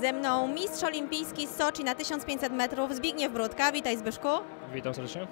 Ze mną mistrz olimpijski z Soczi na 1500 metrów Zbigniew Brudka. Witaj Zbyszku. Witam serdecznie.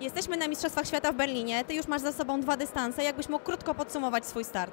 Jesteśmy na Mistrzostwach Świata w Berlinie. Ty już masz za sobą dwa dystanse. Jakbyś mógł krótko podsumować swój start?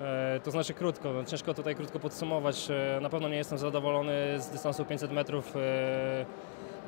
E, to znaczy krótko, no, ciężko tutaj krótko podsumować. E, na pewno nie jestem zadowolony z dystansu 500 metrów, e,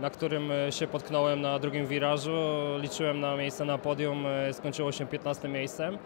na którym e, się potknąłem na drugim wirażu. Liczyłem na miejsce na podium, e, skończyło się 15 miejscem.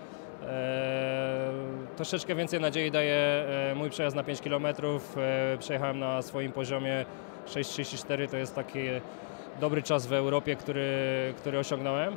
E, troszeczkę więcej nadziei daje e, mój przejazd na 5 km. E, przejechałem na swoim poziomie 6,34, to jest taki dobry czas w Europie, który, który osiągnąłem.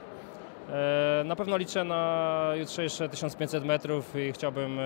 Na pewno liczę na jutrzejsze 1500 metrów i chciałbym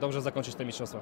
dobrze zakończyć te mistrzostwa.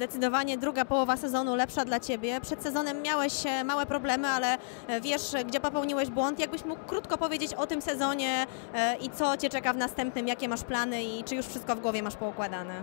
Zdecydowanie druga połowa sezonu lepsza dla Ciebie. Przed sezonem miałeś e, małe problemy, ale e, wiesz, gdzie popełniłeś błąd. Jakbyś mógł krótko powiedzieć o tym sezonie e, i co Cię czeka w następnym, jakie masz plany i czy już wszystko w głowie masz poukładane?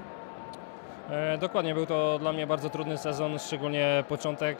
Dokładnie, był to dla mnie bardzo trudny sezon, szczególnie początek.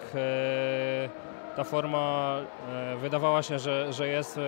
Ta forma wydawała się, że, że jest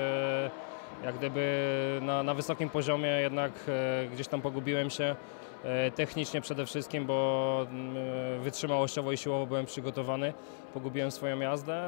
jak gdyby na, na wysokim poziomie, jednak e, gdzieś tam pogubiłem się e, technicznie przede wszystkim, bo mm, e, wytrzymałościowo i siłowo byłem przygotowany. Pogubiłem swoją jazdę,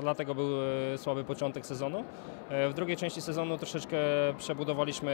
dlatego był słaby początek sezonu. W drugiej części sezonu troszeczkę przebudowaliśmy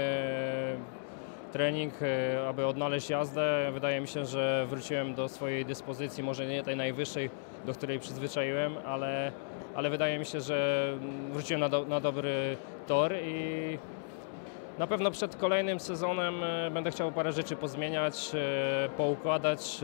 trening, e, aby odnaleźć jazdę. Wydaje mi się, że wróciłem do swojej dyspozycji, może nie tej najwyższej, do której przyzwyczaiłem, ale, ale wydaje mi się, że wróciłem na, do, na dobry tor i na pewno przed kolejnym sezonem e, będę chciał parę rzeczy pozmieniać, e, poukładać,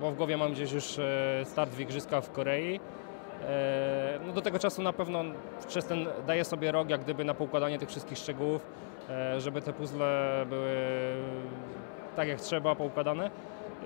bo w głowie mam gdzieś już start w Igrzyskach w Korei. No do tego czasu na pewno przez ten daję sobie rok jak gdyby na poukładanie tych wszystkich szczegółów, żeby te puzzle były tak jak trzeba poukładane.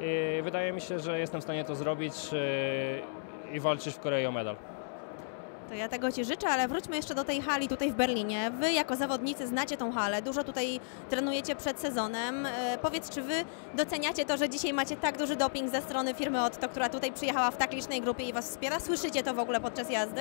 I wydaje mi się, że jestem w stanie to zrobić e, i walczyć w Korei o medal. To ja tego Ci życzę, ale wróćmy jeszcze do tej hali tutaj w Berlinie. Wy jako zawodnicy znacie tą halę, dużo tutaj trenujecie przed sezonem. E, powiedz, czy Wy doceniacie to, że dzisiaj macie tak duży doping ze strony firmy Otto, która tutaj przyjechała w tak licznej grupie i Was wspiera? Słyszycie to w ogóle podczas jazdy?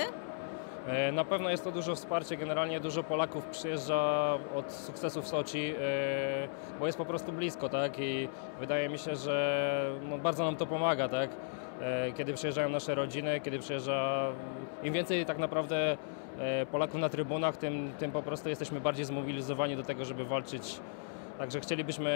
E, Na pewno jest to dużo wsparcie, generalnie dużo Polaków przyjeżdża od sukcesu w Soczi, e, bo jest po prostu blisko, tak? I wydaje mi się, że no, bardzo nam to pomaga, tak? E, Kiedy przyjeżdżają nasze rodziny, kiedy przyjeżdża... Im więcej tak naprawdę Polaków na trybunach, tym, tym po prostu jesteśmy bardziej zmobilizowani do tego, żeby walczyć Także chcielibyśmy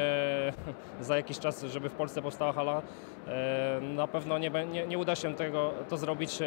za jakiś czas, żeby w Polsce powstała hala. E, Na pewno nie, nie, nie uda się tego, to zrobić e,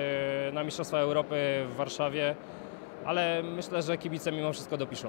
na Mistrzostwa Europy w Warszawie, ale myślę, że kibice mimo wszystko dopiszą.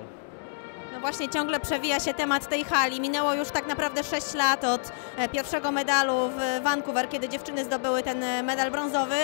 No właśnie ciągle przewija się temat tej hali. Minęło już tak naprawdę 6 lat od e, pierwszego medalu w Vancouver, kiedy dziewczyny zdobyły ten medal brązowy.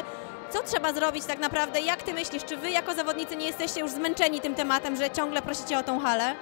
Co trzeba zrobić tak naprawdę? Jak Ty myślisz, czy Wy jako zawodnicy nie jesteście już zmęczeni tym tematem, że ciągle prosicie o tą halę?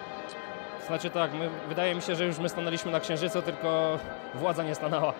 Znaczy tak, my, wydaje mi się, że już my stanęliśmy na Księżycu, tylko władza nie stanęła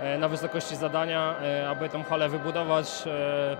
e, na wysokości zadania, e, aby tą halę wybudować. E,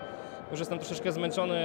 Już jestem troszeczkę zmęczony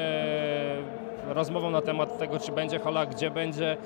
rozmową na temat tego, czy będzie hala, gdzie będzie.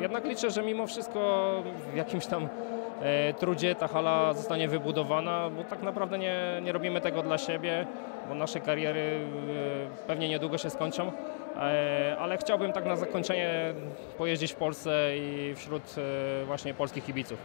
Jednak liczę, że mimo wszystko w jakimś tam trudzie ta hala zostanie wybudowana, bo tak naprawdę nie, nie robimy tego dla siebie, bo nasze kariery pewnie niedługo się skończą. E, Ale chciałbym tak na zakończenie pojeździć w Polsce i wśród e, właśnie polskich kibiców.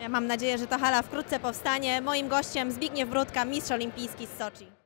Ja mam nadzieję, że ta hala wkrótce powstanie. Moim gościem Zbigniew Brudka, mistrz olimpijski z Soczi.